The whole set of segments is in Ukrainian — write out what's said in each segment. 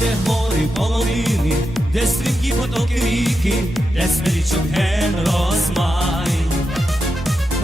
де гори полонини, де стрімкі потоки ріки, де смирічок ген розмай.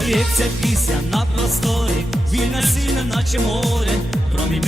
Лється пісня на просторі, вільна сильна, наче море, про мій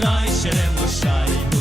край, черемоша й